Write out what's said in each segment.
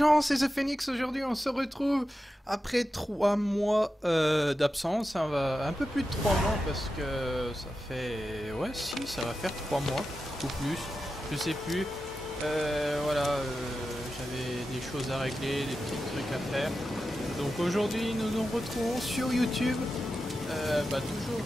gens, c'est The Phoenix. Aujourd'hui, on se retrouve après trois mois euh, d'absence. Va un peu plus de trois mois parce que ça fait. Ouais, si, ça va faire trois mois ou plus. Je sais plus. Euh, voilà, euh, j'avais des choses à régler, des petits trucs à faire. Donc aujourd'hui, nous nous retrouvons sur YouTube. bah, toujours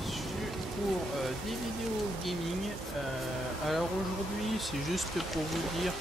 pour des vidéos gaming. alors aujourd'hui, c'est juste pour vous dire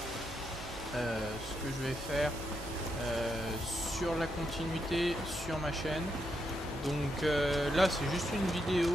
euh, ce que je vais faire euh, sur la continuité sur ma chaîne. Donc euh, là c'est juste une vidéo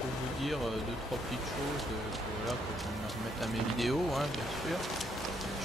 pour vous dire deux trois petites choses je me remettre à mes vidéos hein, bien sûr.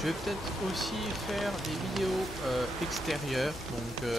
Je vais peut-être aussi faire des vidéos extérieures donc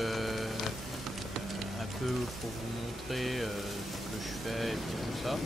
un peu pour vous montrer ce que je fais et tout ça.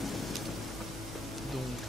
Donc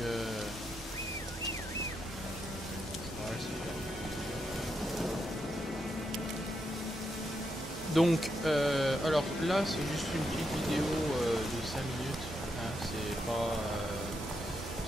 donc, euh, alors là, c'est juste une petite vidéo euh, de 5 minutes. Hein, c'est pas. Euh,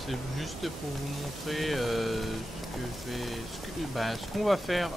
c'est juste pour vous montrer ce que je vais. Ben, ce qu'on va faire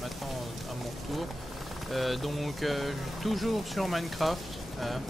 maintenant à mon tour. donc, toujours sur Minecraft. Hein,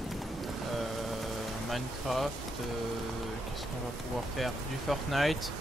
Minecraft, qu'est-ce qu'on va pouvoir faire? Du Fortnite.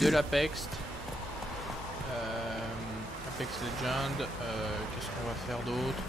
De l'Apex. Euh, Apex Legend. Euh, qu'est-ce qu'on va faire d'autre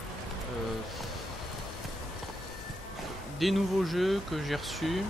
Des nouveaux jeux que j'ai reçus.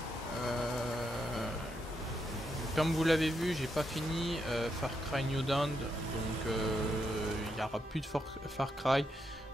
comme vous l'avez vu, j'ai pas fini Far Cry New Dawn, donc il n'y aura plus de Far, Cry.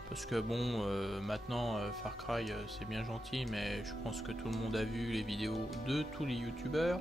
Parce que bon, maintenant Far Cry c'est bien gentil, mais je pense que tout le monde a vu les vidéos de tous les youtubeurs.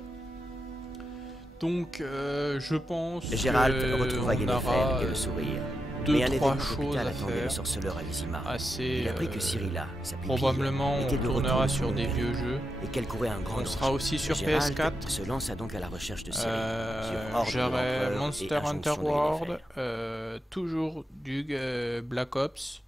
Donc, euh, je pense Gérald que retrouva Yennefer et le sourire. Deux, Mais un trois choses à faire. Le sorceleur à Assez. Il apprit que Cyrilla, sa probablement, on tournera sur des vieux jeux. Et qu'elle courait un grand. On sera aussi sur PS4. Se lança donc à la recherche de Cyril. Euh, J'aurai Monster Hunter World, euh, toujours du euh, Black Ops.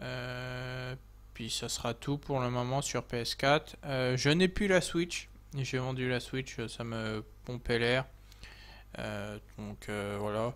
Euh, puis ça sera tout pour le moment sur PS4. je n'ai plus la Switch. J'ai vendu la Switch, ça me pompait l'air. Euh, donc euh, voilà.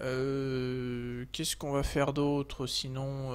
Euh, qu'est-ce qu'on va faire d'autre Sinon,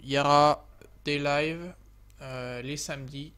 il y aura des lives les samedis.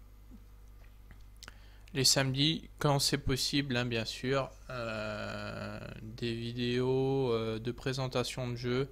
Les samedis, quand c'est possible, hein, bien sûr. des vidéos de présentation de jeux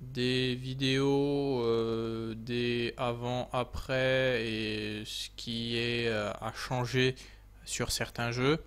des vidéos euh, des avant après et ce qui est euh, à changer sur certains jeux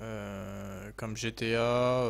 euh, comme GTA,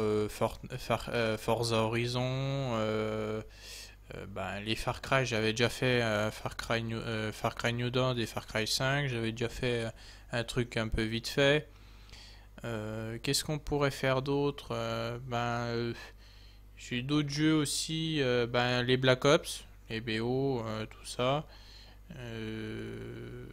Forza Horizon, ben, les Far Cry, j'avais déjà fait Far, Cry New, Far Cry New Dawn et Far Cry 5, j'avais déjà fait un truc un peu vite fait. Qu'est-ce qu'on pourrait faire d'autre? Ben, j'ai d'autres jeux aussi, euh, ben, les Black Ops, les BO, euh, tout ça. Euh,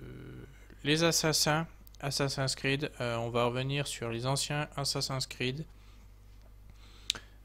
les Assassins, Assassin's Creed. on va revenir sur les anciens Assassin's Creed.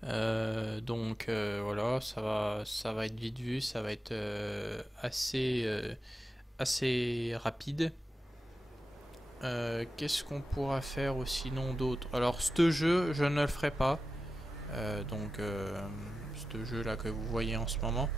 donc voilà, ça va, ça va être vite vu, ça va être assez, assez rapide. Qu'est-ce qu'on pourra faire aussi non d'autre Alors ce jeu, je ne le ferai pas. Euh, donc euh, ce jeu là que vous voyez en ce moment.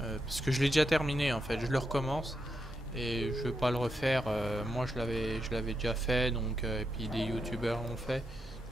Euh, parce que je l'ai déjà terminé en fait, je le recommence et je veux pas le refaire. moi je l'avais je l'avais déjà fait donc et puis des youtubeurs l'ont fait.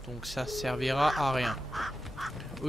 Donc ça servira à rien.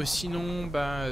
sinon ben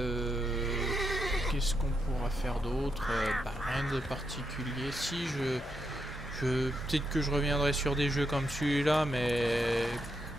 qu'est-ce qu'on pourra faire d'autre? Ben, Rien de particulier. Si je je peut-être que je reviendrai sur des jeux comme celui-là mais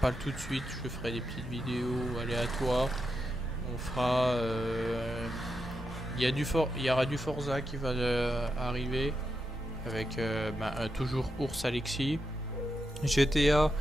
pas tout de suite, je ferai des petites vidéos aléatoires. On fera... Euh, il y, du il y aura du Forza qui va euh, arriver avec euh, bah, toujours Ours Alexis. GTA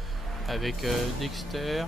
avec Dexter.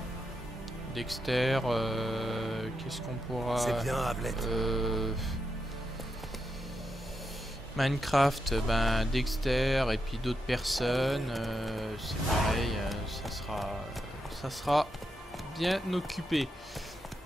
Dexter, qu'est-ce qu'on pourra... C'est bien, Minecraft, ben, Dexter et puis d'autres personnes, c'est pareil, ça sera ça sera bien occupé.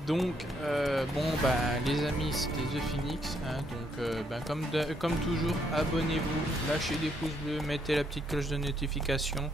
Donc, euh, bon, ben, les amis, c'était The Phoenix. Hein, donc, euh, ben, comme, comme toujours, abonnez-vous, lâchez des pouces bleus, mettez la petite cloche de notification.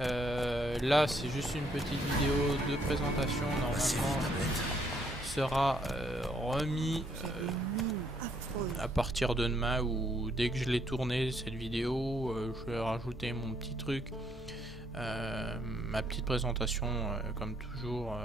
Euh, là, c'est juste une petite vidéo de présentation. Normalement, sera remis à partir de demain ou dès que je l'ai tourné cette vidéo, je vais rajouter mon petit truc, ma petite présentation comme toujours.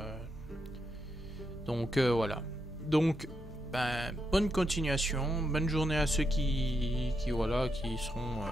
donc voilà. Donc ben, bonne continuation, bonne journée à ceux qui, qui voilà, qui seront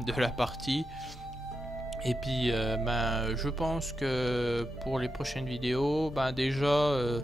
de la partie. Et puis, euh, ben, je pense que pour les prochaines vidéos, ben, déjà, euh,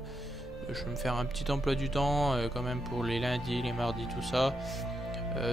je vais me faire un petit emploi du temps, euh, quand même pour les lundis, les mardis, tout ça.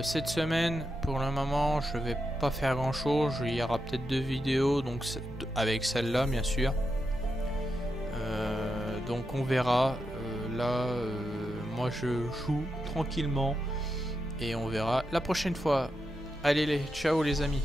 Cette semaine, pour le moment, je vais pas faire grand chose. Il y aura peut-être deux vidéos, donc avec celle-là, bien sûr. donc on verra. là, moi, je joue tranquillement et on verra la prochaine fois. Allez, les, ciao les amis.